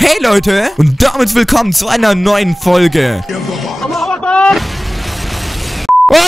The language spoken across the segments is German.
Hey Leute und damit willkommen zu einer neuen Folge. Oh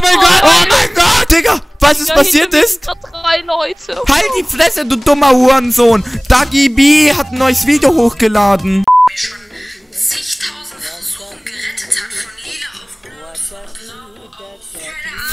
mein Gott, oh mein Gott, Digga, was ist passiert ist? drei Leute. Halt die Fresse, du dummer Hurensohn. Dagi B hat ein neues Video hochgeladen.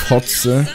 Fotze.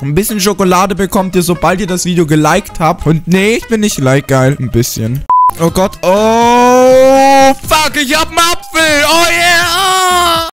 Ein bisschen Schokolade bekommt ihr, sobald ihr das Video geliked habt. Und nee, ich bin nicht like geil. Ein bisschen. Oh Gott. Oh, fuck, ich hab einen Apfel. Oh yeah.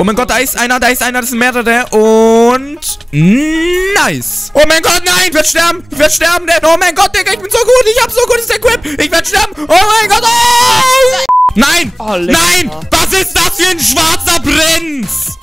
Oh mein Gott, da ist einer, da ist einer, das sind mehrere. Und nice. Oh mein Gott, nein, ich werde sterben. Ich werde sterben, denn. Oh mein Gott, Digga, ich bin so gut. Ich hab so gutes Equip. Ich werde sterben. Oh mein Gott. Oh. Nein. Oh, nein. Was ist das für ein schwarzer Prinz?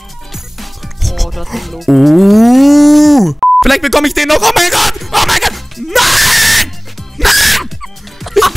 Oh, das ist los. Oh. Vielleicht bekomme ich den noch. Oh mein Gott. Oh mein Gott. Nein.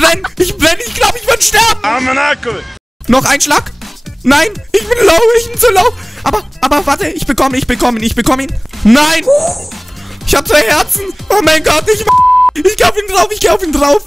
Ich brenn. Ich brenn. Ich glaube, ich werde sterben. Noch ein Schlag. Nein. Ich bin low. Ich bin zu low. Aber, aber warte. Ich bekomme ihn. Ich bekomme ihn. Ich bekomme ihn. Nein. Ich habe zwei Herzen. Oh mein Gott. Ich, ich geh auf ihn drauf. Ich geh auf ihn drauf.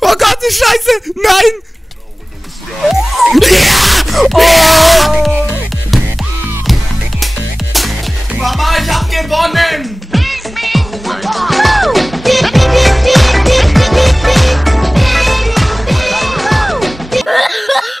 Oh Gott, die Scheiße. Nein. Ja.